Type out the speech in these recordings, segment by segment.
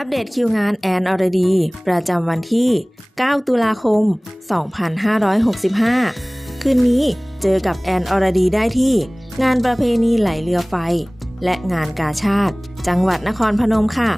อัปเดตคิวงานแอนอรดีประจำวันที่ 9 ตุลาคม 2565 คืนนี้เจอกับแอนอรดีได้ที่ งานประเพณีไหลเรือไฟ และงานกาชาติ จังหวัดนครพนมค่ะ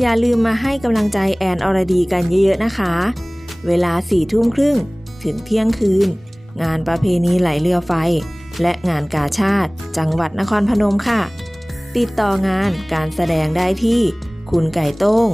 อย่าลืมมาให้กำลังใจแอนอรดีกันเยอะๆนะคะ เวลา4ทุ่มครึ่งถึงเที่ยงคืน งานประเพณีไหลเรือไฟ และงานกาชาติ จังหวัดนครพนมค่ะ ติดต่องานการแสดงได้ที่ คุณไก่โต้ง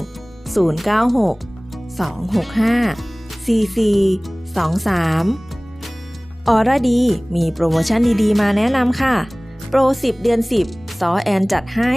096 265 44 23 ออร่าดีมีโปรโมชั่นดีๆ มาแนะนำค่ะ โปร 10 เดือน 10 ซอแอนจัดให้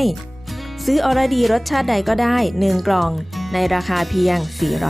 ซื้อออร่าดีรสชาติใดก็ได้ 1 กล่อง ในราคาเพียง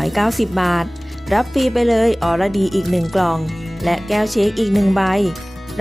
490 บาท รับฟรีไปเลยออร่าดีอีก 1 กล่อง และแก้วเชคอีก 1 ใบ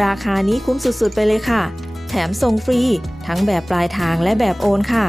ราคานี้คุ้มสุดๆ ไปเลยค่ะ แถมส่งฟรีทั้งแบบปลายทางและแบบโอนค่ะ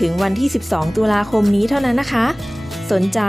ถึงวันที่ 12 ตุลาคมนี้เท่านั้นนะคะ สนใจ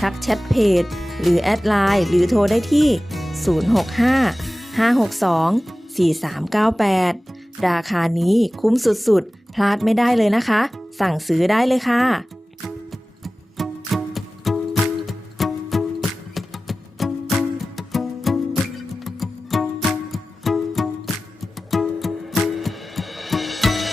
ทักแชทเพจ หรือแอดไลน์ หรือโทรได้ที่ 065 562 4398 ราคานี้คุ้มสุดๆ พลาดไม่ได้เลยนะคะ สั่งซื้อได้เลยค่ะ